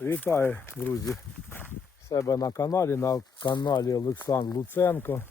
Вітаю, друзі, себе на каналі, на каналі Олександр Луценко.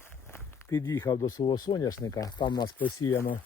Під'їхав до свого соняшника, там у нас посіяно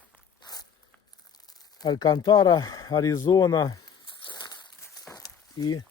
Алькантара, Аризона і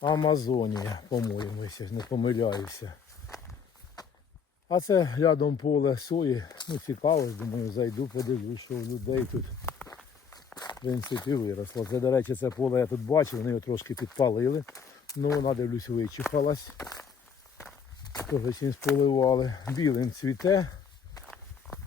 Амазонія, по-моєму, якщо не помиляюся. А це рядом поле сої. Ну цікаво, думаю, зайду, подивлюсь, що в людей тут принципі виросло. Це, до речі, це поле я тут бачив, вони його трошки підпалили. Ну, вона, дивлюсь, вичихалась. Когось їм споливали. Білим цвіте.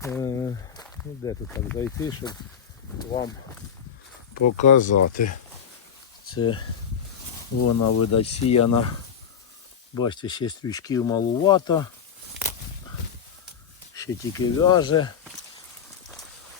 Е, ну, де тут так зайти, щоб вам показати. Це вона, видать, сіяна. Бачите, ще стрючків малувато. Ще тільки в'яже.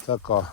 Така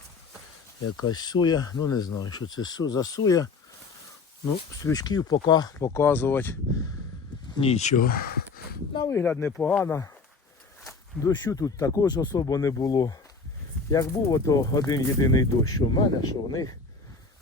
якась соя. Ну не знаю, що це за соя. Ну, стрючків поки показувати нічого. На вигляд непогано. Дощу тут також особо не було. Як був ото один єдиний дощ у мене, що в них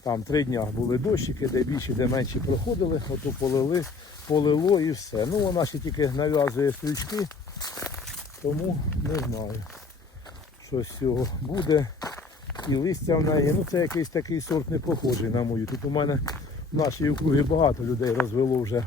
там три дня були дощики, де більше, де менші проходили, ото полили, полило і все. Ну вона ще тільки нав'язує стрічки, тому не знаю, що з цього буде. І листя в неї. Ну це якийсь такий сорт не похожий на мою. Тут у мене в нашій округі багато людей розвело вже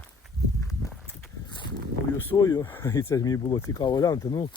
мою сою. І це мені було цікаво глянути. Ну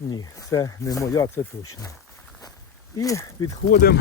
ні, це не моя, це точно. І підходимо.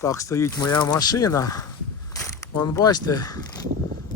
Так стоїть моя машина. Вон бачите,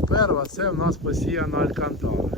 перша це в нас посіяна алькантара.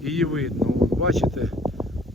Її видно, вон, бачите,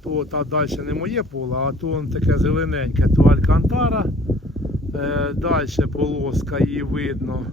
то та далі не моє поле, а то вон таке зелененьке, то алькантара. Е, далі полоска її видно.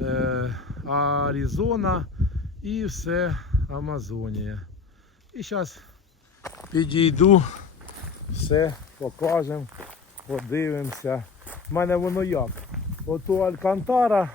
Е, Аризона і все Амазонія. І зараз підійду, все покажемо, подивимося. У мене воно як? Ото Алькантара,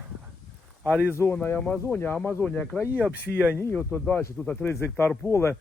Аризона і Амазонія. Амазонія краї обсіяні, і ото далі, тут 30 гектар поле,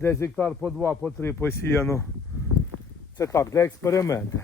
десь гектар по 2, по 3 посіяно. Це так, для експерименту.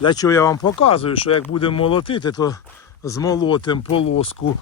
Для чого я вам показую, що як будемо молотити, то змолотимо полоску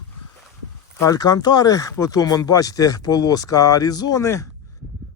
Алькантари, потім, вон, бачите, полоска Аризони,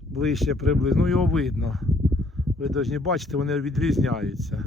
ближче приблизно, ну його видно. Ви повинні бачити, вони відрізняються.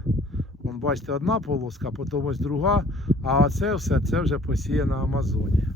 Вон, бачите, одна полоска, потім ось друга, а це все це вже посіяна Амазонія.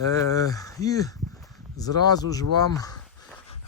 Е, і зразу ж вам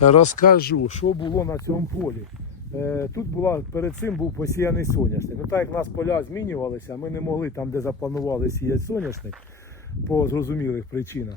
розкажу, що було на цьому полі. Е, Тут була перед цим був посіяний соняшник. Ну так як у нас поля змінювалися, ми не могли там, де запланували сіяти соняшник по зрозумілих причинах.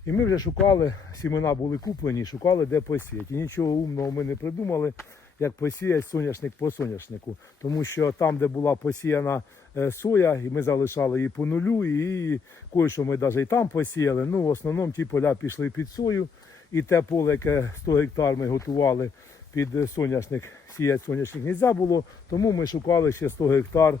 І ми вже шукали, сімена були куплені, шукали, де посіяти. І нічого умного ми не придумали, як посіяти соняшник по соняшнику. Тому що там, де була посіяна е, соя, і ми залишали її по нулю, і кое-що ми навіть і там посіяли. Ну, в основному ті поля пішли під сою. І те поле, яке 100 гектар ми готували під соняшник, сіяти соняшник не можна було, тому ми шукали ще 100 гектар.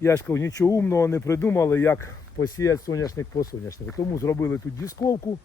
Я ж кажу, нічого умного не придумали, як посіяти соняшник по соняшнику. Тому зробили тут дісковку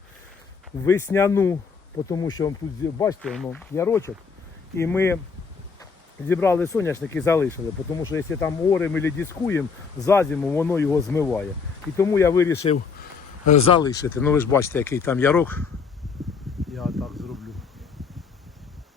весняну, тому що тут, бачите, воно ярочок. І ми зібрали соняшник і залишили, тому що якщо там орем або дискуємо, за зиму воно його змиває. І тому я вирішив е, залишити. Ну ви ж бачите, який там ярок. Я так зроблю.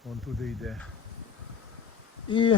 Вон туди йде. І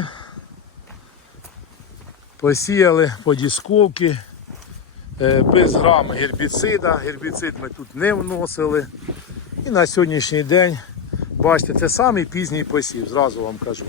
посіяли по дісковці е, без грам гербіцида. Гербіцид ми тут не вносили. І на сьогоднішній день, бачите, це самий пізній посів, зразу вам кажу.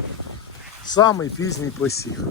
Самий пізній посів.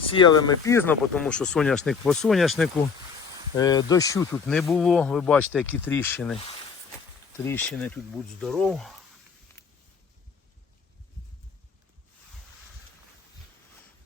Сіяли ми пізно, тому що соняшник по соняшнику. Е, Дощу тут не було, ви бачите, які тріщини. Тріщини тут будуть здоров.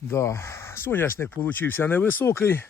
Да. Соняшник получився невисокий.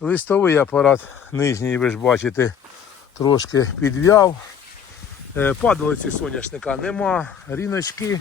Листовий апарат нижній, ви ж бачите, трошки підв'яв. Е, Падалиці соняшника нема, гріночки.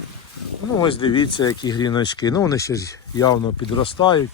Ну ось дивіться, які гріночки. Ну вони ще явно підростають.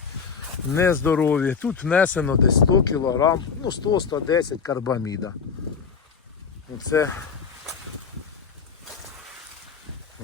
Нездорові. Тут внесено десь 100 кг, ну 100-110 карбаміда. Це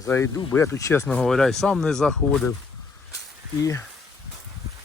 зайду, бо я тут, чесно говоря, і сам не заходив. І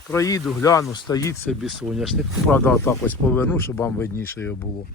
проїду, гляну, стоїть собі соняшник. Правда, отак ось поверну, щоб вам видніше його було.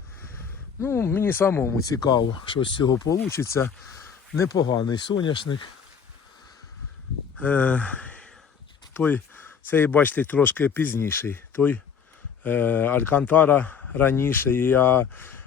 Ну, мені самому цікаво, що з цього вийде. Непоганий соняшник. Е, той, цей, бачите, трошки пізніший. Той е, Алькантара раніше і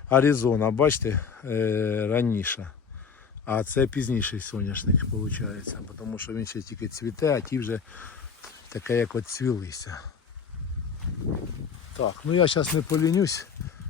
Аризона, бачите, е, раніше. А це пізніший соняшник, виходить, тому що він ще тільки цвіте, а ті вже таке, як от цвілися. Так, ну я зараз не полінюсь,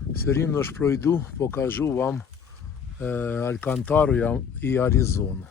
все рівно ж пройду, покажу вам е, Алькантару і Аризону.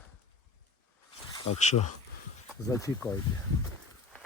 Так що зачекайте.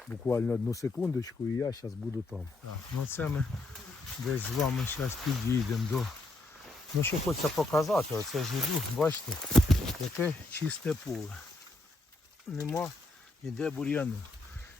Буквально одну секундочку і я зараз буду там. Так, ну це ми десь з вами зараз підійдемо до. Ну що хочеться показати, оце ж бачите, яке чисте поле. Нема ніде бур'яну.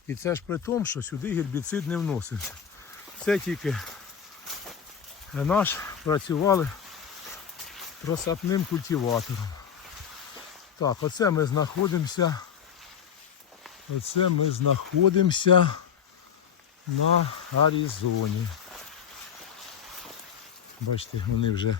І це ж при тому, що сюди гербіцид не вносився. Це тільки наш працювали просапним культиватором. Так, оце ми знаходимося. Оце ми знаходимося на Аризоні. Бачите, вони вже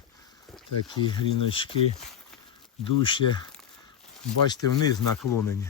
такі гріночки дужче. Бачите, вниз наклонені.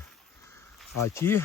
А ті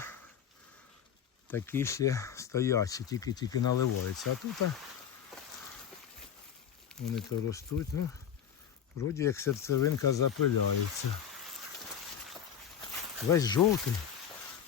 такі ще стоячі, тільки-тільки наливаються. А тут вони то ростуть, ну, вроді як серцевинка запиляється. Весь жовтий.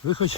Ви хоч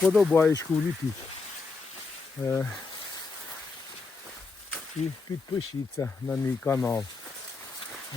подобаєчку вліпіть. Е, і підпишіться на мій канал.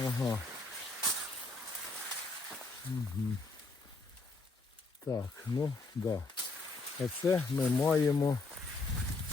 Ага. Угу. Так, ну да. Оце ми маємо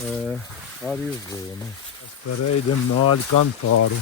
е, Аризону. Перейдемо на Алькантару.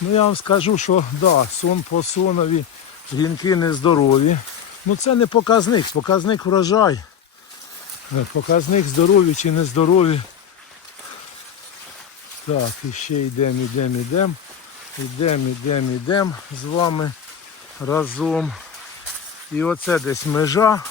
Ну я вам скажу, що да, сон по сонові, грінки нездорові. Ну це не показник, показник врожай. Е, Показник здорові чи нездорові. Так, і ще йдемо, йдемо, йдемо. Йдемо, йдемо, йдемо з вами разом. І оце десь межа.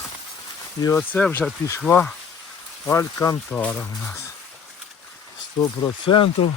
І оце вже пішла Алькантара у нас. Сто процентів.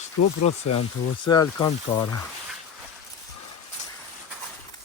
Сто процентів. Оце Алькантара.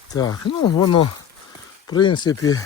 Так, ну воно, в принципі,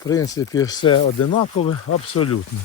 в принципі, все одинакове, абсолютно.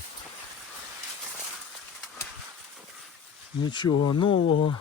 Нічого нового.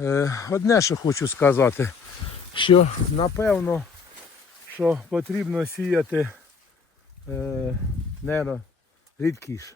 Е, Одне, що хочу сказати, що напевно, що потрібно сіяти е, нервно рідкіше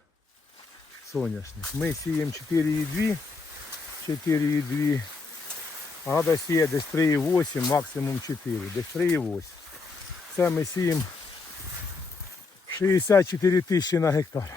соняшник. Ми сіємо 4,2, 4,2, а треба сіяти десь 3,8, максимум 4, десь 3,8. Це ми сіємо 64 тисячі на гектар.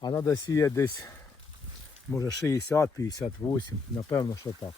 А треба сіяти десь, може 60, 58, напевно, що так.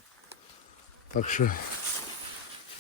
Так що,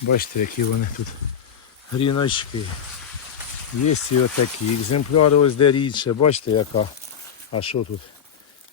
бачите, які вони тут гріночки. Є і отакі. Екземпляри ось де рідше, бачите яка. А що тут?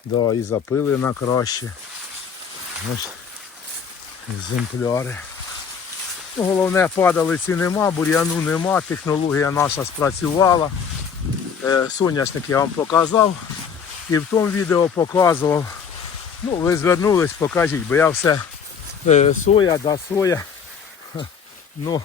Да, і запилена краще. Ось екземпляри. Ну, головне, падалиці нема, бур'яну нема, технологія наша спрацювала. Е, соняшник я вам показав. І в тому відео показував. Ну, ви звернулись, покажіть, бо я все е, соя, да соя. Ну,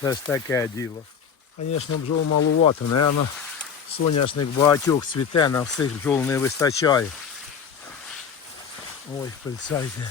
це ж таке діло. Звісно, бджол малувато, Наверно, соняшник багатьох цвіте, на всіх бджол не вистачає. Ой, пильця йде.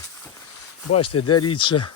Бачите, де рідше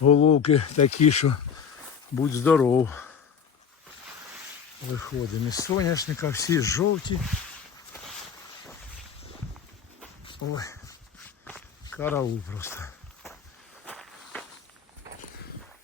головки такі, що будь здоров. Виходимо із соняшника, всі жовті. Ой, караул просто.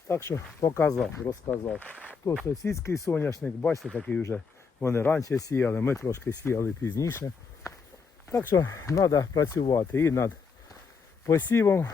Так що показав, розказав. То сусідський соняшник, бачите, такий вже вони раніше сіяли, ми трошки сіяли пізніше. Так що треба працювати і над посівом.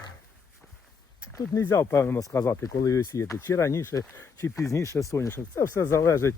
Тут не можна впевнено сказати, коли його сіяти, чи раніше, чи пізніше соняшник. Це все залежить,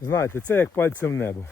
знаєте, це як пальцем небо.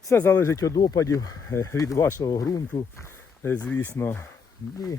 Все залежить від опадів, е, від вашого ґрунту, е, звісно. І,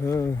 е,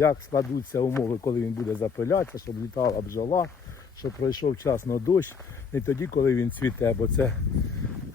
як складуться умови, коли він буде запилятися, щоб літала бджола, щоб пройшов вчасно дощ, не тоді, коли він цвіте, бо це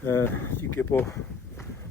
е, тільки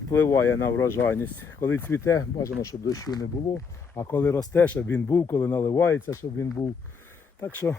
впливає на врожайність. Коли цвіте, бажано, щоб дощу не було, а коли росте, щоб він був, коли наливається, щоб він був. Так що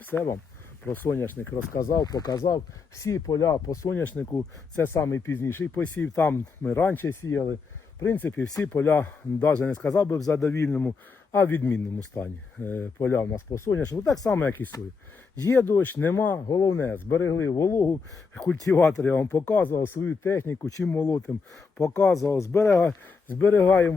все вам про соняшник розказав, показав. Всі поля по соняшнику це самий пізніший посів. Там ми раніше сіяли. Принципі, всі поля, навіть не сказав би в задовільному, а в відмінному стані. Е, Поля в нас по соняшнику, так само, як і сою. Є дощ, нема. Головне, зберегли вологу. Культиватор я вам показував свою техніку, чим молотим показував. Зберега- зберігаємо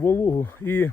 вологу і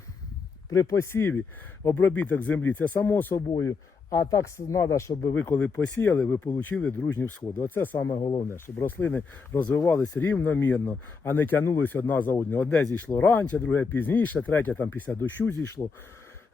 при посіві обробіток землі це само собою. А так треба, щоб ви коли посіяли, ви отримали дружні всходи. Оце саме головне, щоб рослини розвивалися рівномірно, а не тягнулися одна за одною. Одне зійшло раніше, друге пізніше, третє там після дощу зійшло.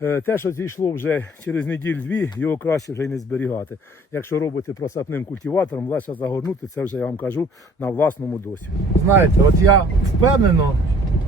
Е, Те, що зійшло вже через неділю-дві, його краще вже й не зберігати. Якщо робите просапним культиватором, легше загорнути, це вже я вам кажу на власному досвіді. Знаєте, от я впевнено,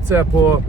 це по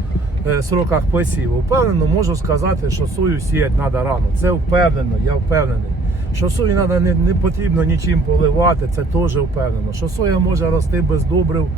сроках посіву, впевнено можу сказати, що сою сіяти треба рано. Це впевнено, я впевнений. Що сою надо, не, не потрібно нічим поливати, це теж впевнено. Що соя може рости без добрив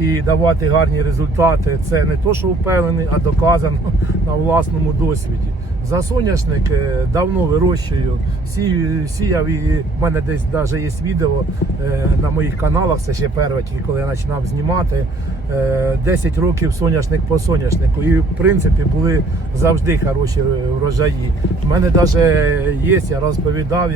і давати гарні результати. Це не то, що впевнений, а доказано на власному досвіді. За соняшник е, давно вирощую, сію, сіяв і в мене десь навіть є відео е, на моїх каналах, це ще перше, коли я починав знімати. Е, 10 років соняшник по соняшнику. І в принципі були завжди хороші е, врожаї. У мене навіть є, я розповідав,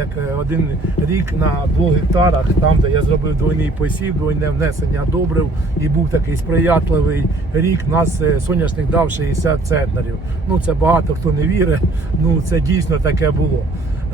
як е, один рік на двох гектарах, там де я зробив двойний посів, двойне внесення добрив, і був такий сприятливий рік. Нас е, соняшник дав 60 центнерів. Ну це багато хто не вірить. Ну це дійсно таке було.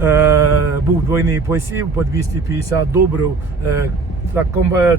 Е, був двойний посів по 250 добрив.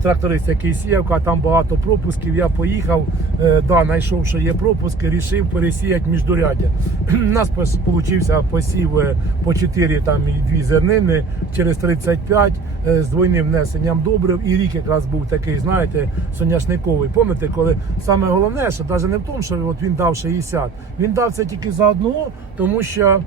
Тракторист, який сіяв, а там багато пропусків. Я поїхав, е, да, знайшов, що є пропуски, рішив пересіяти міждуряддя. У нас вийшов посів е, по 4 там, і 2 зернини через 35 е, з двойним внесенням добрив. І рік якраз був такий, знаєте, соняшниковий. Пам'ятаєте, коли саме головне, що навіть не в тому, що от він дав 60, він дав це тільки за одного, тому що.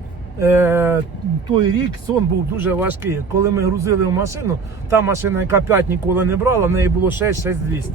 Е, той рік сон був дуже важкий. Коли ми грузили в машину, та машина, яка 5 ніколи не брала, в неї було 6 6200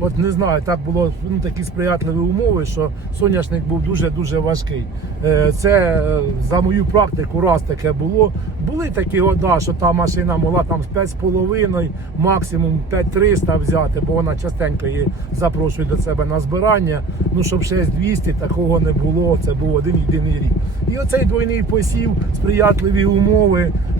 От не знаю, так було ну, такі сприятливі умови, що соняшник був дуже-дуже важкий. Е, це е, за мою практику раз таке було. Були такі года, що та машина могла там з 5,5, максимум 5300 взяти, бо вона частенько її запрошує до себе на збирання. Ну, щоб 6200 такого не було, це був один єдиний рік. І оцей двойний посів, сприятливі умови.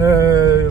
Е,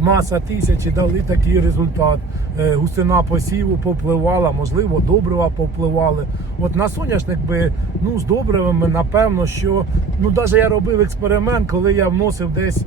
маса тисячі дали такий результат. Е, Густина посіву попливала, можливо, добрива попливали. От на соняшник би ну з добривами, напевно, що ну навіть я робив експеримент, коли я вносив десь.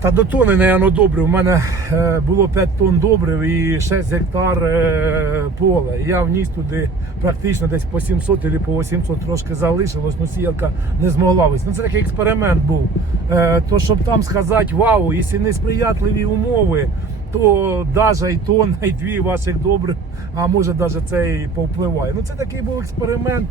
Та до тони, наверное, добрив. У мене е, було 5 тонн добрив і 6 гектар е, поле. Я вніс туди практично десь по 700 або по 800 трошки залишилось, ну сіялка не змогла вийти. Ну, це такий експеримент був. Е, то щоб там сказати, вау, якщо не сприятливі умови, то навіть і тонна, і дві ваших добрив, а може навіть це і повпливає. Ну це такий був експеримент.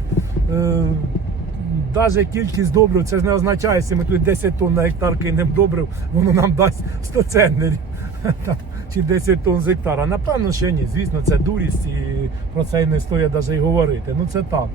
Е, Даже кількість добрив, це ж не означає, що ми тут 10 тонн на гектар кинемо добрив, воно нам дасть 100 центнерів чи 10 тонн з гектара. Напевно, що ні. Звісно, це дурість і про це і не стоїть навіть і говорити. Ну це так.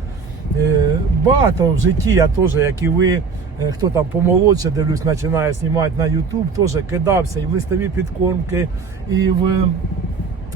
Е, Багато в житті я теж, як і ви, е, хто там помолодше, дивлюсь, починає знімати на YouTube, теж кидався і в листові підкормки, і в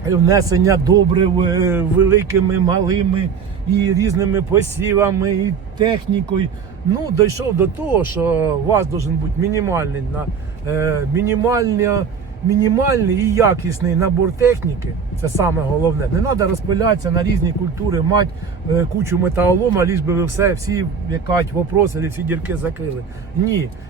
внесення добрив е, великими, малими і різними посівами, і технікою. Ну, дійшов до того, що вас має бути мінімальний, на, е, мінімальна, мінімальний і якісний набор техніки. Це саме головне. Не треба розпилятися на різні культури, мати е, кучу металолома, ліж би ви все, всі якать вопроси, всі дірки закрили. Ні,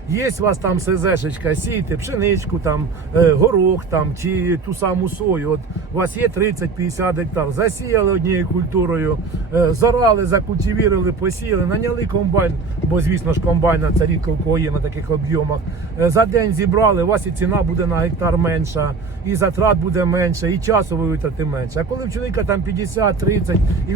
є у вас там СЗшечка, сійте пшеничку, там, е, горох там, чи ту саму сою. От у вас є 30-50 гектар, засіяли однією культурою, е, зорали, закультивірували, посіяли, наняли комбайн, бо звісно ж комбайна це рідко в кого є на таких об'ємах. За день зібрали, у вас і ціна буде на гектар менша, і затрат буде менше, і часу ви витрати менше. А коли в чоловіка там 50-30 і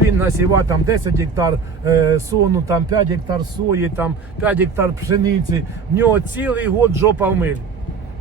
він насіває там 10 гектар е, сону, там 5 гектар сої, там 5 гектар пшениці, в нього цілий год жопа в миль.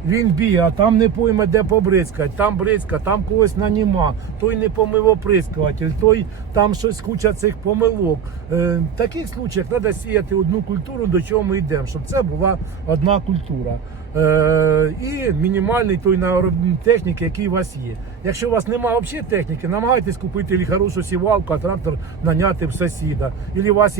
Він бігає, а там не пойме, де побризкать, там бризка, там когось наніма, той не помив оприскуватель, той там щось куча цих помилок. Е, в таких случаях треба сіяти одну культуру, до чого ми йдемо, щоб це була одна культура. Е, і мінімальний той нароб- техніки, який у вас є. Якщо у вас немає взагалі техніки, намагайтесь купити хорошу сівалку, а трактор наняти в сусіда. Або у вас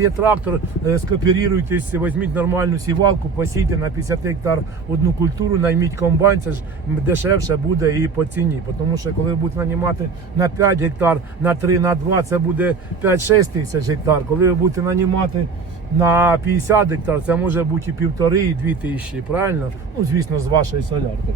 є трактор, е, скооперуйтесь, візьміть нормальну сівалку, посійте на 50 гектар одну культуру, найміть комбайн, це ж дешевше буде і по ціні. Тому що коли ви будете нанімати на 5 гектар, на 3, на 2, це буде 5-6 тисяч гектар. Коли ви будете нанімати на 50 гектар, це може бути і півтори, і дві тисячі, правильно? Ну, звісно, з вашої солярки.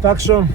Так що,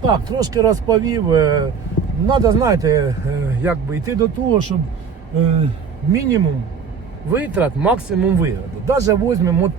так, трошки розповів. Треба, знаєте, е, як би йти до того, щоб е, мінімум витрат, максимум вигоди. Навіть візьмемо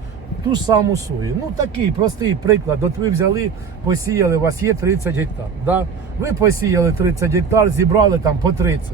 ту ж саму сою. Ну такий простий приклад. От ви взяли, посіяли, у вас є 30 гектар. Да? Ви посіяли 30 гектар, зібрали там по 30.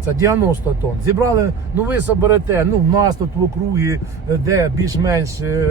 Це 90 тонн. Зібрали, ну ви соберете, ну в нас тут в округі, е, де більш-менш е,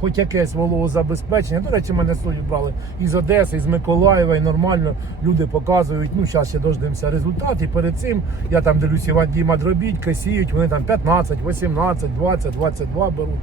хоч якесь вологозабезпечення. До речі, мене сою брали із Одеси, із Миколаєва, і нормально люди показують. Ну, зараз ще дождемося результат. І перед цим я там дивлюся, Діма дробіть, сіють, вони там 15, 18, 20, 22 беруть.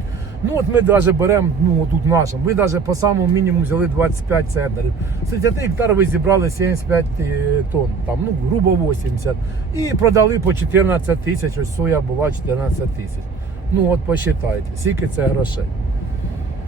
Ну от ми навіть беремо, ну тут нашим, ви навіть по самому мінімуму взяли 25 центнерів. З 30 гектар ви зібрали 75 е, тонн, там, ну, грубо 80. І продали по 14 тисяч, ось соя була 14 тисяч. Ну от посчитайте, скільки це грошей.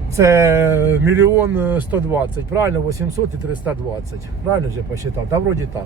Це мільйон е, 120, правильно? 800 і 320. Правильно я посчитав? Та вроді так.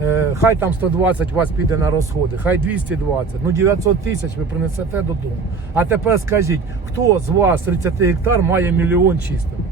Е, Хай там 120 у вас піде на розходи, хай 220, ну 900 тисяч ви принесете додому. А тепер скажіть, хто з вас 30 гектар має мільйон чистим?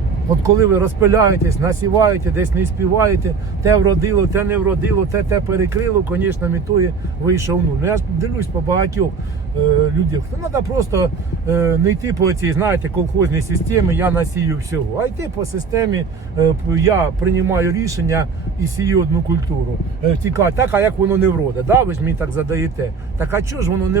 От коли ви розпиляєтесь, насіваєте, десь не співаєте, те вродило, те не вродило, те те перекрило, звісно, мітує вийшов. Ну я ж дивлюсь по багатьох е, людях. Ну, треба просто е, не йти по цій, знаєте, колхозній системі, я насію всього, а йти по системі, е, я приймаю рішення і сію одну культуру. Е, тікати, так, а як воно не вроде? Да? Ви ж мені так задаєте. Так а чого ж воно не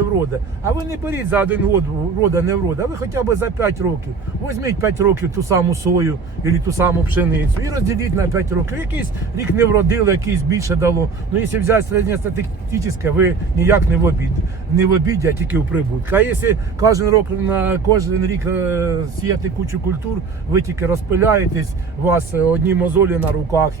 вроде? А ви не беріть за один год вроде, не вроде, а ви хоча б за 5 років. Візьміть 5 років ту саму сою або ту саму пшеницю і розділіть на 5 років. Якийсь рік не вродило, якийсь більше дало. Ну, якщо взяти середньостатистичне, ви ніяк не в обід, не в обіді, а тільки в прибутку. А якщо кожен рік на кожен рік е, сіяти кучу культур, ви тільки розпиляєтесь, у вас е, одні мозолі на руках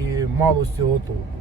і мало з цього того.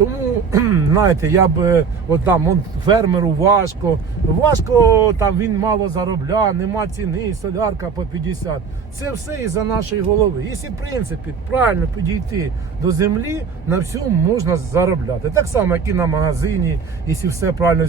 Тому, знаєте, я б е, от там он, фермеру важко. Важко там він мало заробляє, нема ціни, солярка по 50. Це все із-за нашої голови. Якщо в принципі правильно підійти до землі, на всьому можна заробляти. Так само, як і на магазині, якщо все правильно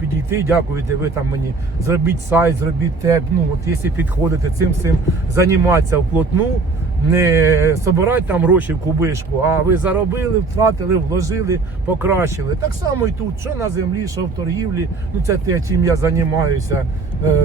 підійти, дякуєте, ви там мені зробіть сайт, зробіть те. Ну от якщо підходите цим всім займатися вплотну не собирати там гроші в кубишку, а ви заробили, втратили, вложили, покращили. Так само і тут, що на землі, що в торгівлі, ну це те, чим я займаюся. Е,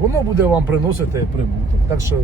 воно буде вам приносити прибуток. Так що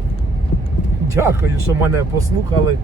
дякую, що мене послухали.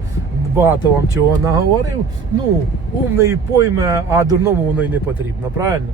Багато вам чого наговорив. Ну, умний пойме, а дурному воно й не потрібно, правильно?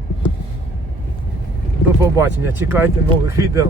До побачення, чекайте нових відео.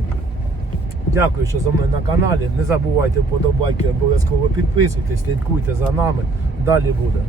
Дякую, що за мною на каналі. Не забувайте вподобайки, обов'язково підписуйтесь, слідкуйте за нами. Далі буде.